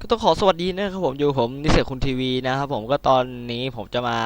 ก็ต้องขอสวัสดีนะครับผมอยู่ผมนิเศคุณทีวีนะครับผมก็ตอนนี้ผมจะมา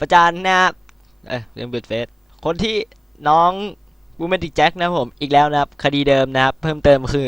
ประจานนะครับเอ้ยเรื่องบิดเฟสคนที่น้องบูมเมดิกแจ็คนะผมอีกแล้วนะครับคดีเดิมนะครับเพิ่มเติมคือ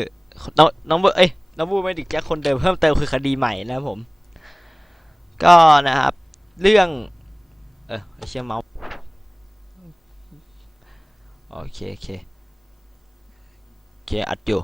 น้องน้องบูเอ้ยน้องบูมเมดิกแจ็คคนเดิมเพิ่มเติมคือคดีใหม่นะผม ก็นะครับ เรื่อง เออไอเชี่ยเมาส์โอเคโอเคโอเคอัดอยู่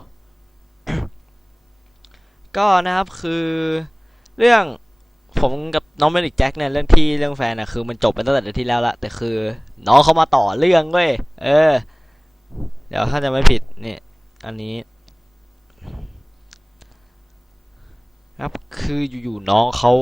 ก็นะครับคือเรื่องผมกับน้องเมลิกแจ็คเนี่ยเรื่องที่เรื่องแฟนนะคือมันจบไปตั้งแต่เดือนที่แล้วละแต่คือ น้องเขามาต่อเรื่องเว้ยเออ เดี๋ยวถ้าจะไม่ผิดเนี่ยอันนี้ครับคืออยู่ๆน้องเขา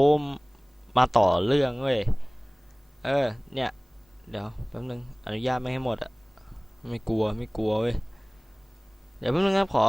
มาต่อเรื่องเว้ยเออ เนี่ย เดี๋ยวแป๊บนึงอนุญาตไม่ให้หมดอะไม่กลัวไม่กลัวเว้ยเดี๋ยวแป๊บนึงครับขอ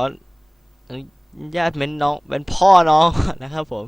ญาติเป็นน้องเป็นพ่อน้องนะครับผม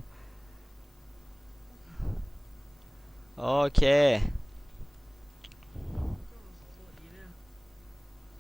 โอเค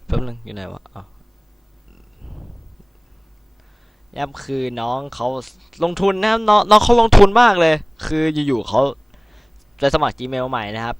แป๊บนึงอยู่ไหนวะอ้ายับคือน้องเขาลงทุนนะครับน้องน้องเขาลงทุนมากเลย คืออยู่ๆเขาไปสมัคร Gmail ใหม่นะครับ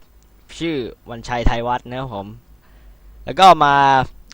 ชื่อวันชัยไทยวัฒน์นะครับผม แล้วก็มา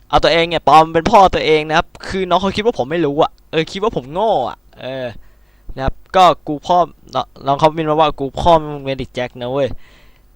เอาตัวเองเนี่ยปลอมเป็นพ่อตัวเองนะครับ คือน้องเขาคิดว่าผมไม่รู้อะ เออคิดว่าผมโง่อะ เออนะครับ ก็กูพ่อน้องเขาบินมาว่ากูพ่อเมดิกแจ็คนะเว้ย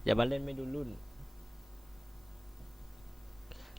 อย่ามาเล่นไม่ดูรุ่น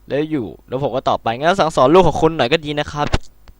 แล้วอยู่ แล้วผมก็ตอบไปงั้นสั่งสอนลูกของคุณหน่อยก็ดีนะครับ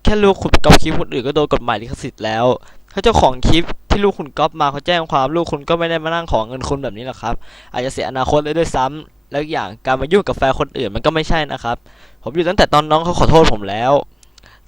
แค่ลูกคุณก๊อปคลิปคนอื่นก็โดนกฎหมายลิขสิทธิ์แล้ว ถ้าเจ้าของคลิปที่ลูกคุณก๊อปมาเขาแจ้งความลูกคุณก็ไม่ได้มานั่งของเงินคุณแบบนี้หรอกครับ อาจจะเสียอนาคตเลยด้วยซ้ำแล้วอีกอย่างการมายุ่งกับแฟนคนอื่นมันก็ไม่ใช่นะครับ ผมอยู่ตั้งแต่ตอนน้องเขาขอโทษผมแล้ว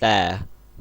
แต่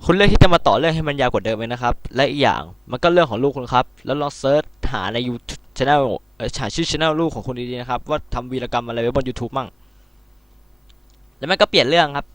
คุณเลือกที่จะมาต่อเรื่องให้มันยาวกว่าเดิมไหมนะครับ และอีกอย่างมันก็เรื่องของลูกคุณครับ แล้วลองเซิร์ชหาใน YouTube channel เอ่อหาชื่อ channel ลูกของคุณดีๆนะครับ ว่าทำวีรกรรมอะไรไว้บน YouTube มั่ง แล้วมันก็เปลี่ยนเรื่องครับ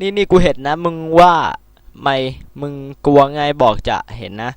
นี่นี่กูเห็นนะ มึงว่าไม่มึงกลัวไงบอกจะเห็นนะ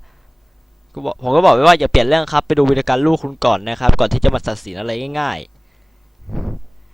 กูบอกผมก็บอกไว้ว่าอย่าเปลี่ยนเรื่องครับ ไปดูวีรกรรมลูกคุณก่อนนะครับ ก่อนที่จะมาตัดสินอะไรง่าย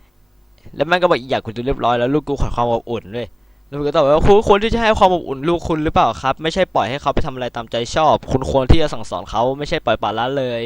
ๆ แล้วแม่งก็บอกอีกอย่างคุณดูเรียบร้อยแล้วลูกกูขอความอบอุ่นด้วย แล้วก็ตอบว่าคุณควรที่จะให้ความอบอุ่นลูกคุณหรือเปล่าครับ ไม่ใช่ปล่อยให้เขาไปทำอะไรตามใจชอบ คุณควรที่จะสั่งสอนเขาไม่ใช่ปล่อยปละละเลย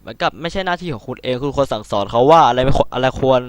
เหมือนกับไม่ใช่หน้าที่ของคุณเองคุณควรสั่งสอนเขาว่าอะไรไม่ควรอะไรควร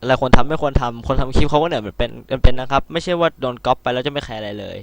อะไรควรทำไม่ควรทำคนทำคลิปเขาก็เนี่ยมือนเป็นเป็นนะครับ ไม่ใช่ว่าโดนก๊อปไปแล้วจะไม่แคร์อะไรเลย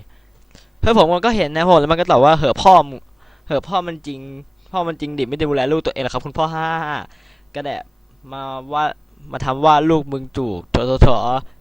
เพื่อนผมมันก็เห็นนะผมแล้วมันก็ตอบว่าเหอะพ่อเหอะพ่อมันจริง พ่อมันจริงดิไม่ได้ดูแลลูกตัวเองหรอครับ คุณพ่อฮ่าฮ่าฮ่าก็แดะมาว่ามาทำว่าลูกมึงจูกโถโถโถ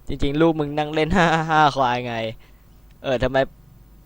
จริง ๆ ลูกมึงนั่งเล่นฮ่าฮ่าควายไง เออทำไม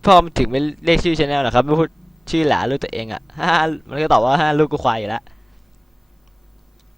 พ่อมันถึงไม่เรียกชื่อชแนลนะครับไม่พูดชื่อหลานลูกตัวเองอะ่ะฮ่ามันก็ตอบว่าฮ่าลูกกูควายอยู่แล้ว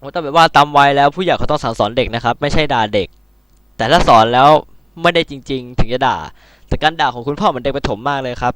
ผมต้องแบบว่าตามวัยแล้วผู้ใหญ่เขาต้องสั่งสอนเด็กนะครับ ไม่ใช่ด่าเด็ก แต่ถ้าสอนแล้วไม่ได้จริง ๆ ถึงจะด่า แต่การด่าของคุณพ่อเหมือนเด็กประถมมากเลยครับ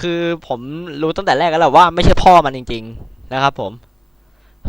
คือผมรู้ตั้งแต่แรกแล้วแหละว่าไม่ใช่พ่อมันจริง ๆ นะครับ ผม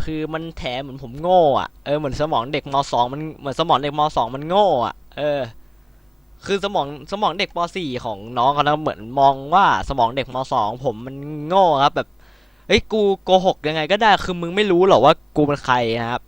คือมันแถมเหมือนผมโง่อะเออเหมือนสมองเด็กมสองมันเหมือนสมองเด็กมสองมันโง่อะเออ คือสมองสมองเด็กมสี่ของน้องเขานะเหมือนมองว่าสมองเด็กมสองผมมันโง่ครับ แบบเฮ้ยกูโกหกยังไงก็ได้คือมึงไม่รู้หรอกว่ากูเป็นใครนะครับ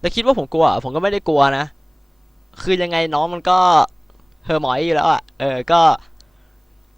แล้วคิดว่าผมกลัว ผมก็ไม่ได้กลัวนะ คือยังไงน้องมันก็เฮอหมอยอยู่แล้วอะเออก็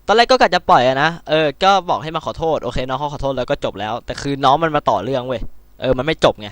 ตอนแรกก็กะจะปล่อยอะนะ เออ ก็บอกให้มาขอโทษ โอเค น้องเขาขอโทษแล้วก็จบแล้ว แต่คือน้องมันมาต่อเรื่องเว้ย เออ มันไม่จบไง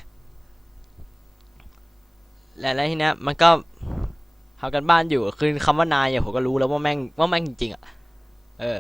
และแล้วทีเนี้ย มันก็ทำกันบ้านอยู่ คือคำว่านายเนี่ยผมก็รู้แล้วว่าแม่งว่าแม่งจริงๆอะ เออ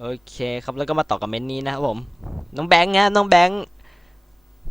โอเคครับแล้วก็มาต่อกับเมนนี้นะครับผม น้องแบงค์นะน้องแบงค์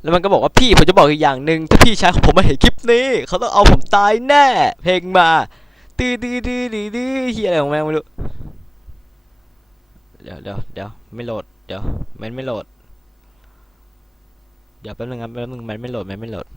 แล้วมันก็บอกว่าพี่ผมจะบอกอีกอย่างหนึ่งถ้าพี่ชายของผมมาเห็นคลิปนี้เขาต้องเอาผมตายแน่ เพลงมาตื้อตื้อตื้อตื้อตื้อเฮียอะไรของแม่งไม่รู้ เดี๋ยวเดี๋ยวเดี๋ยวไม่โหลด เดี๋ยวเมนไม่โหลด เดี๋ยวแป๊บนึงครับแป๊บนึงมันไม่โหลดมันไม่โหลด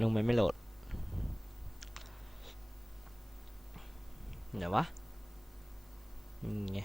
ลงมันไม่โหลดเดี๋ยววะอืมไง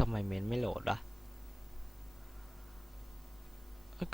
ทำไมเมนไม่โหลดวะ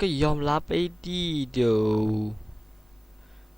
ก็ยอมรับไอ้ดีเดี๋ยว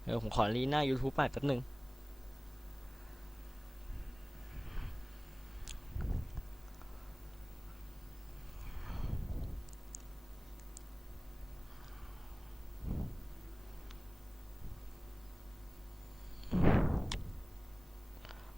เดี๋ยวผมขอรีหน้า YouTube ใหม่แป๊บนึง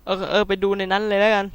เออเออไปดูในนั้นเลยแล้วกัน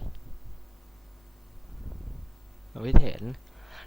เอาพี่เห็น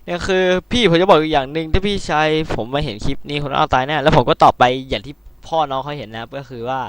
เนี่ยคือพี่ผมจะบอกอีกอย่างหนึ่งถ้าพี่ชายผมมาเห็นคลิปนี้คนเอาตายแน่แล้วผมก็ตอบไปอย่างที่พ่อน้องเขาเห็นนะก็คือว่า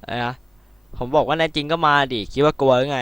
อะไรนะผมบอกว่าแน่จริงก็มาดิคิดว่ากลัวไง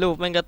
ลูกมันก็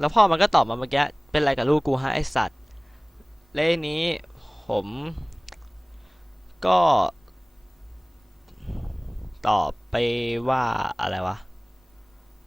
แล้วพ่อมันก็ตอบมาเมื่อกี้เป็นไรกับลูกกูฮะไอสัตว์เลขนี้ผม ก็ ตอบไปว่าอะไรวะ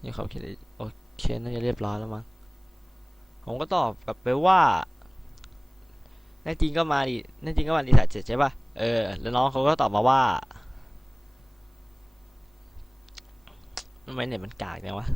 นี่เขาคิดโอเคน่าจะเรียบร้อยแล้วมั้งผมก็ตอบกลับไปว่าแน่จริงก็มาดิแน่จริงก็มาดิสัตว์เจ็ดใช่ป่ะเออ แล้วน้องเขาก็ตอบมาว่าทำไมเนี่ยมันกากเนี่ยวะ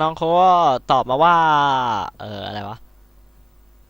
น้องเขาก็ตอบมาว่า เอออะไรวะ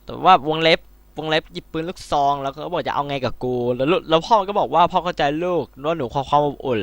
ตอบว่าวงเล็บ วงเล็บหยิบปืนลูกซอง แล้วก็บอกจะเอาไงกับกูแล้วลูกแล้วพ่อก็บอกว่าพ่อเข้าใจลูกว่าหนูความความอบอุ่น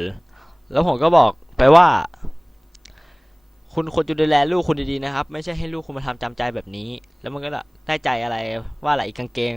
แล้วผมก็บอกไปว่า คุณควรจะดูแลลูกคุณดีๆนะครับ ไม่ใช่ให้ลูกคุณมาทำจำใจแบบนี้ แล้วมันก็ได้ใจอะไรว่าอะไรอีกกางเกง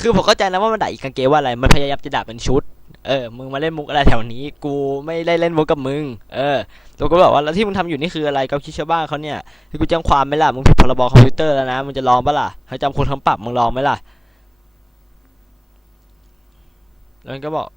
คือผมเข้าใจนะว่ามันด่าอีกกางเกงว่าอะไรมันพยายามจะด่าเป็นชุด เออ มึงมาเล่นมุกอะไรแถวนี้ กูไม่ได้เล่นมุกกับมึง เออแล้วก็บอกว่าแล้วที่มึงทำอยู่นี่คืออะไรกับคิชาบ้าเขาเนี่ยที่กูแจ้งความไหมล่ะ มึงผิดพรบคอมพิวเตอร์แล้วนะ มึงจะลองปะล่ะให้จำคนคำปรับมึงลองไหมล่ะ แล้วมันก็บอก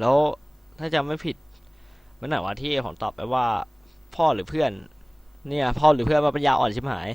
แล้วถ้าจำไม่ผิด มันไหนวะที่ผมตอบไปว่า พ่อหรือเพื่อน เนี่ย พ่อหรือเพื่อนว่าปัญญาอ่อนชิบหาย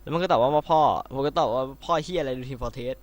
แล้วมันก็ตอบว่าว่าพ่อผมก็ตอบว่าพ่อเฮียอะไรดูทีมฟอร์เทส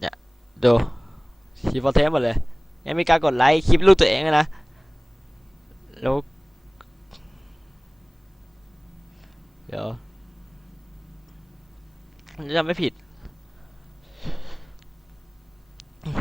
เนี่ยดู ทีมฟอเทสหมดเลยยังมีการกดไลค์คลิปลูกตัวเองนะแล้วเดี๋ยวจะจำไม่ผิด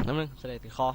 น้ำนึงเสด็จติดคอ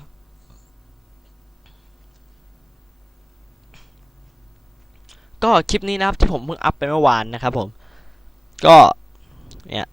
ก็คลิปนี้นะครับที่ผมเพิ่งอัพไปเมื่อวานนะครับผม ก็เนี่ย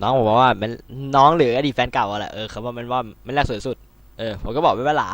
น้องผมบอกว่าเป็นน้องหรืออดีตแฟนเก่าอะแหละเออเขาว่ามันว่ามันแรกสวยสุดเออผมก็บอกไม่ว่าหลา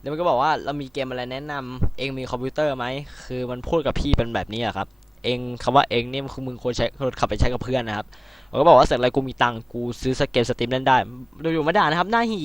แล้วมันก็บอกว่าเรามีเกมอะไรแนะนำเองมีคอมพิวเตอร์ไหมคือมันพูดกับพี่เป็นแบบนี้อะครับ เองคำว่าเองเนี่ยคือมึงควรใช้ควรขับไปใช้กับเพื่อนนะครับผมก็บอกว่าเสร็จอะไรกูมีตังกูซื้อสเกมสตรีมเล่นได้ดูอยู่มาด่านะครับหน้าหี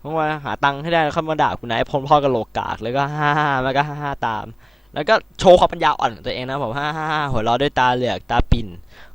เพราะว่าหาตังค์ให้ได้แล้วเข้ามาด่ากูนะไอ้พลพ่อกระโหลกกากแล้วก็ฮ่าฮ่าแล้วก็ฮ่าฮ่าตาม แล้วก็โชว์ความปัญญาอ่อนของตัวเองนะผมฮ่าฮ่าหัวเราะด้วยตาเหลือกตาปิ่น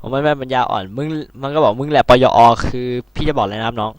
ผมไม่แม่ปัญญาอ่อนมึงมันก็บอกมึงแหละปยอคือ พี่จะบอกเลยนะครับน้อง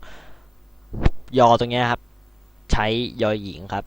ยอตรงเนี้ยครับ ใช้ยอหญิงครับ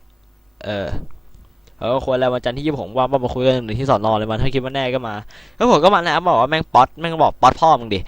เออแล้วก็ควรแล้ววันจันทร์ที่ยี่ผมว่าว่ามาคุยกันหรือที่สอนอเลยมันถ้าคิดว่าแน่ก็มาแล้วผมก็มานะครับบอกว่าแม่งป๊อตแม่งก็บอกป๊อตพ่อมึงดิ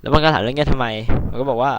แล้วมันก็ถามเรื่องเงี้ยทำไมมันก็บอกว่า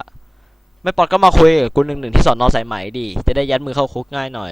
ไม่ป๊อตก็มาคุยกับกูหนึ่งหนึ่งที่สอนอสายไหมดิจะได้ยัดมือเข้าคุกง่ายหน่อย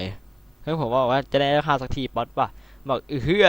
แล้วผมบอกว่าจะได้ค่าสักทีป๊อตป่ะ บอกเออเฮือ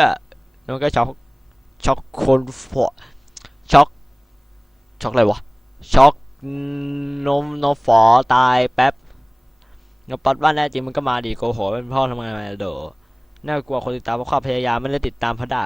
แล้วมันก็ช็อกช็อกคนฟอช็อกช็อกอะไรวะช็อกนมนมฝอตายแป๊บเงาป๊อตว่าแน่จริงมันก็มาดิโกหกเป็นพ่อทำงานมาโดน่ากลัวคนติดตามเพราะความพยายามไม่ได้ติดตามพระด่า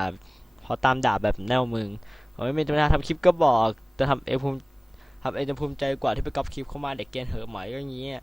พราะตามด่าแบบแนวมึงผมไม่มีปัญญาทำคลิปก็บอกจะทำเอภูมิทำเอจะภูมิใจกว่าที่ไปก๊อปคลิปเข้ามาเด็กเกนเหอะหมอยก็อย่างเงี้ย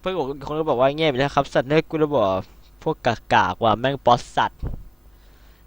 เพื่อนบอกคนก็บอกว่าเงียบไปแล้วครับสัตว์เนี่ยกูจะบอก พวกกากากว่าแม่งปอสสัตว์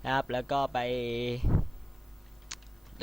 นะครับแล้วก็ไป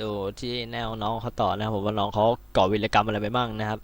ดูที่แนวน้องเขาต่อนะครับผมว่าน้องเขาก่อวิรกรรมอะไรไปบ้างนะครับ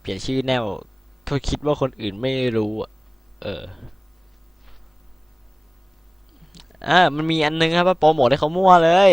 เปลี่ยนชื่อแนวเขาคิดว่าคนอื่นไม่รู้เอออ่ามันมีอันนึงครับว่าโปรโมทให้เขามั่วเลย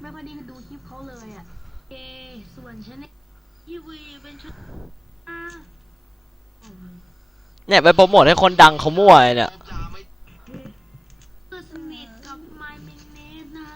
ไม่ค่อยได้ดูคลิปเขาเลยอะเอส่วนฉันเนี่ยยีวีเป็นชุดอ่าโอ้ย เนี่ยไปโปรโมทให้คนดังเขามั่วเลยเนี่ยเพื่อนสนิทกับไมเมนเนสนะ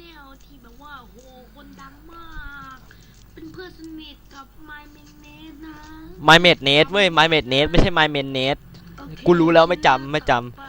แนวที่แบบว่าโหคนดังมาก เป็นเพื่อนสนิทกับไมเมนเนสนะ My m a d n e t เว้ย My m a d n e t ไม่ใช่ My m a n n e t โอเคกูรู้แล้วไม่จำไม่จำ ไป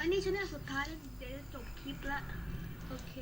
อันนี้ชแนลสุดท้ายแล้วเดี๋ยวจะจบคลิปละโอเค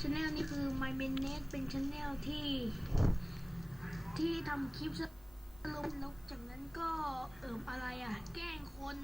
ชแนลนี้คือ My m a n n e s เป็นชแนลที่ ที่ทำคลิปสรุปนกจ น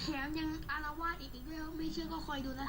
แถมยังอารวาสอีกด้วยไม่เชื่อก็คอยดูนะ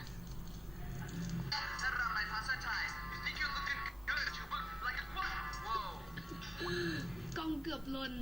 กล้องเกือบหล่น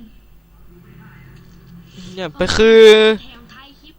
เนี่ยไปคือแถมท้ายคลิป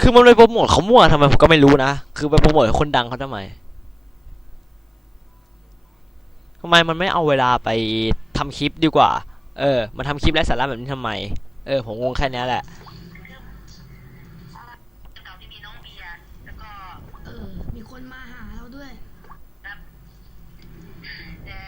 คือคือมันไปโปรโมทเขามั่วทำไมผมก็ไม่รู้นะ คือไปโปรโมทให้คนดังเขาทำไมทำไมมันไม่เอาเวลาไปทำคลิปดีกว่า เออมันทำคลิปไร้สาระแบบนี้ทำไม เออ ผมงงแค่เนี้ยแหละเก่าที่มีน้องเบียร์แล้วก็เออ มีคนมาหาเราด้วยแต่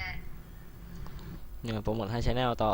เนี่ยโปรโมทให้ชแนลต่อ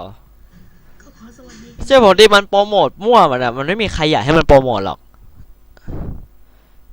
ก็ขอสวัสดีเชื่อผมดิมันโปรโมทมั่วมันอะมันไม่มีใครอยากให้มันโปรโมทหรอก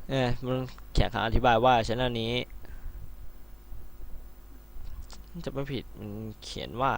เออมันเขียนคำอธิบายว่าชแนลนี้ จะไม่ผิดมันเขียนว่า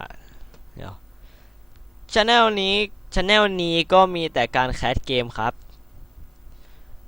เดี๋ยว ชแนลนี้ชแนลนี้ก็มีแต่การแคสเกมครับ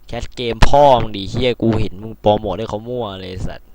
แคสเกมพ่อมึงดีเฮียกูเห็นมึงโปรโมทให้เขามั่วเลยสัตว์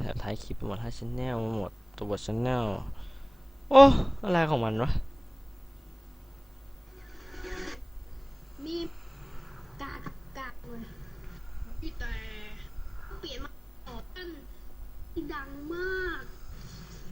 แถบท้ายคลิปหมาท้าชแนลมาหมดตัวบทชแนลโอ้อะไรของมันวะมีกากกากเลยพี่แต่เปลี่ยนมาต่อกันดังมาก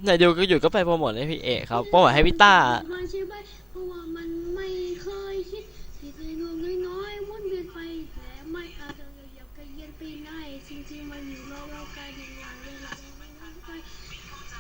ไหนดูก็อยู่ก็ไปโปรโมทให้พี่เอกครับโปรโมทให้พี่ต้า มาใช่ไหมเพราะว่ามันไม่เคยคิดที่จะงงน้อยๆวนเวียนไปแต่ไม่อาจจะอยากจะเย็นไปไหนสิ่งที่มันอยู่รอบๆกายอย่างเวลาไม่นานไป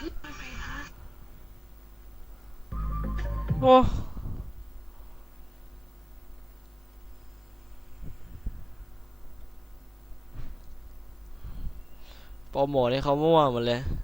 ยึดมาใส่หาโอ้โปรโมทให้เขามั่วหมดเลยก็ส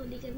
วัสดีกัน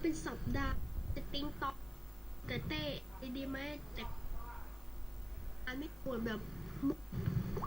เป็นสัปดาห์จะติ้งตอกแต่เต้ดีไหมแต่อันไม่ปวดแบบ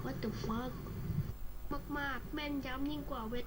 what the fuck มาก ๆ แม่นย้ำยิ่งกว่าเวท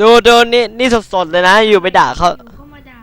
ดูดูนี่นี่สดๆเลยนะ อยู่ไปด่าเขาเขามาด่า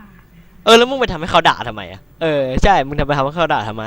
เออแล้วมึงไปทำให้เขาด่าทำไมอะเออใช่มึงทำไปทำให้เขาด่าทำไม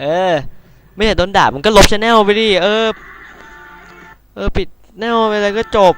เออ ไม่อยากโดนด่ามึงก็ลบชแนลไปดิเออ เออปิดแนลไปเลยก็จบ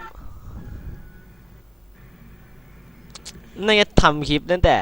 น่าจะทำคลิปตั้งแต่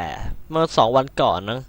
เมื่อสองวันก่อนนะ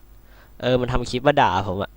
เออมันทำคลิปมาด่าผมอะ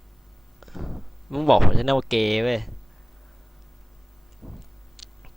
มึงบอกผมชแนลเกย์เว้ย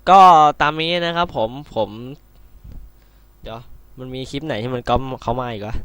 ก็ตามนี้นะครับผมผม เดี๋ยว มันมีคลิปไหนที่มันก๊อปเขามาอีกวะ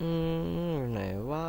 อืมไหนวะ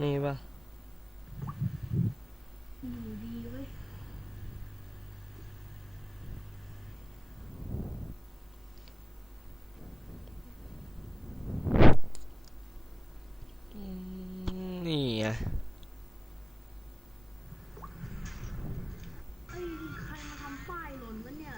นี่ปะ อยู่ดีเว้ย อืม นี่ไงเอ้ยใครมาทำป้ายหล่นวะเนี่ย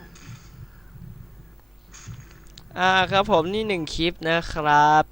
อ่าครับผมนี่หนึ่งคลิปนะครับ